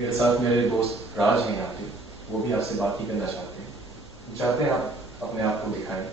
मेरे साथ मेरे दोस्त राज हैं यहाँ पे, वो भी आपसे बात ही करना चाहते हैं। चाहते हैं आप अपने आप को दिखाएँ।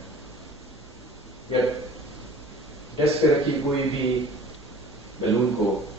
या डेस्क पे रखी कोई भी बैलून को,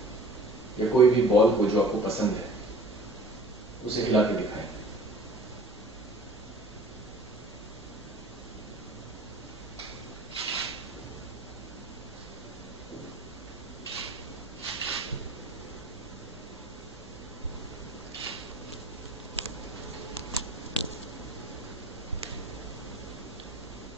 या कोई भी बॉल को जो आपको पसंद है, उसे हिला के दिखाएँ।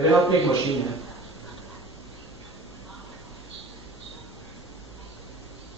मेरे हाथ में एक मशीन है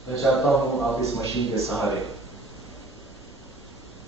मैं चाहता हूँ आप इस मशीन के सहारे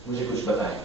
मुझे कुछ बताएँ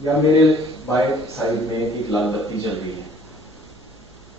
या मेरे बाएँ साइड में एक लाल बत्ती जल रही है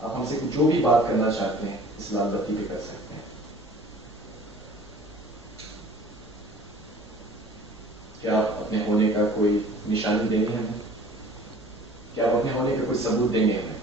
आप हमसे जो भी बात करना चाहते हैं इस लाल बत्ती पे कर सकते हैं क्या आप अपने होने का कोई निशानी देंगे हमें क्या आप अपने होने का कोई सबूत देंगे हमें।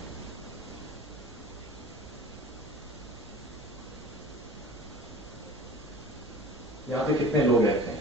यहाँ पे कितने लोग रहते हैं?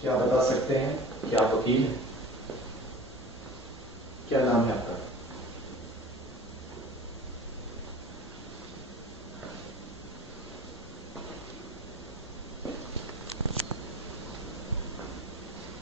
क्या बता सकते हैं? क्या आप वकील हैं? क्या नाम है आपका?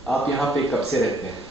आप यहाँ पे कब से रहते हैं?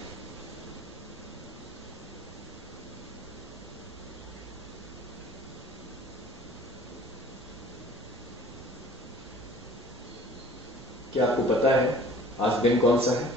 क्या आपको पता है आज दिन कौन सा है?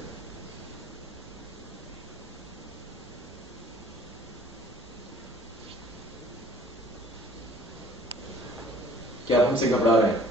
क्या आप हमसे घबरा रहे हैं?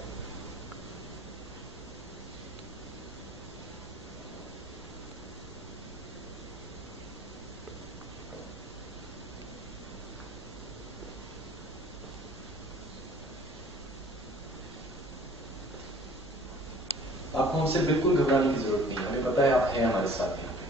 आपको हमसे बिल्कुल घबराने की ज़रूरत नहीं हमें पता है आप हैं हमारे साथ यहाँ पे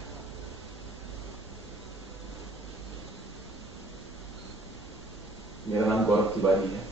मेरा नाम गौरव तिवारी है।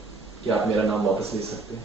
क्या आप मेरा नाम वापस ले सकते हैं?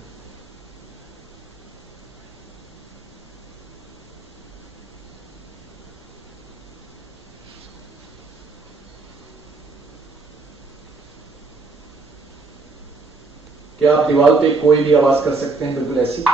क्या आप दीवार पे कोई भी आवाज़ कर सकते हैं? बिल्कुल ऐसी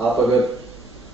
आप अगर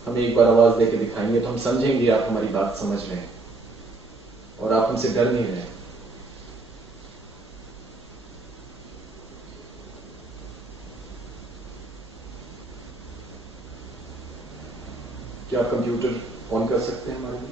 हमें एक बार आवाज़ देके दिखाएँगे तो हम समझेंगे, आप हमारी बात समझ रहे हैं। और आप हमसे डर नहीं रहे। क्या आप कंप्यूटर ऑन कर सकते हैं हमारे लिए?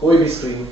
कोई भी स्क्रीन,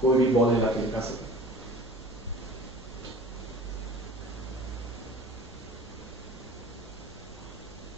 कोई भी बॉल हिला के दिखा सकते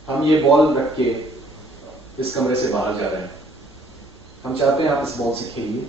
हम ये बॉल रख के इस कमरे से बाहर जा रहे हैं। हम चाहते हैं आप इस बॉल से खेलिए।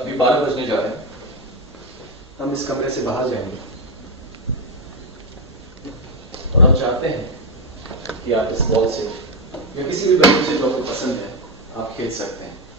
अभी बारह बजने जा रहे हैं। हम इस कमरे से बाहर जाएँगे। और हम चाहते हैं कि आप इस बॉल से या किसी भी बच्चे से जो आपको पसंद है, आप खेल सकते हैं।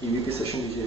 आप ईवीपी सेशन लीजिए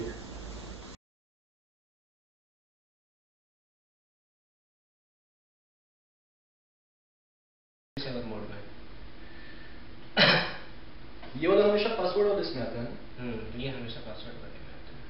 मोड में। ये वाला हमेशा पासवर्ड और इसमें आता है ना? हम्म, ये हमेशा पासवर्ड बने में आता है।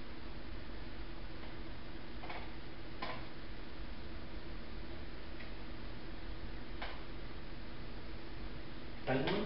टाइमर?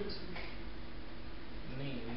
नहीं ये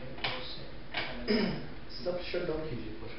तो शट कीजिए पर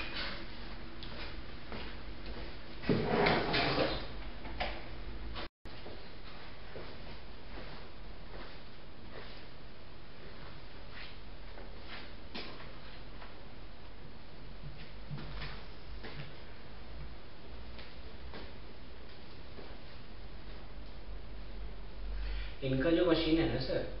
इनका जो मशीन है ना सर?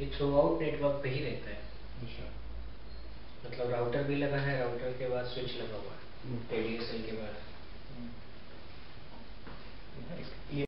ये थ्रू आउट नेटवर्क पे ही रहता है। अच्छा। मतलब राउटर भी लगा है राउटर के बाद स्विच लगा हुआ हम्म। है एडीएसएल के बाद ये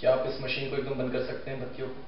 क्या आप इस मशीन को एकदम बंद कर सकते हैं बत्तियों को?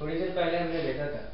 थोड़ी देर पहले हमने देखा था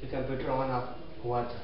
कि कंप्यूटर ऑन हुआ था।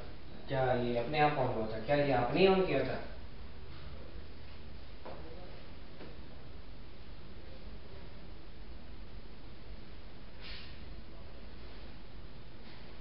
क्या ये अपने आप ऑन हुआ था? क्या ये आपने ऑन किया था?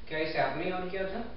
क्या इसे आपने ऑन किया था?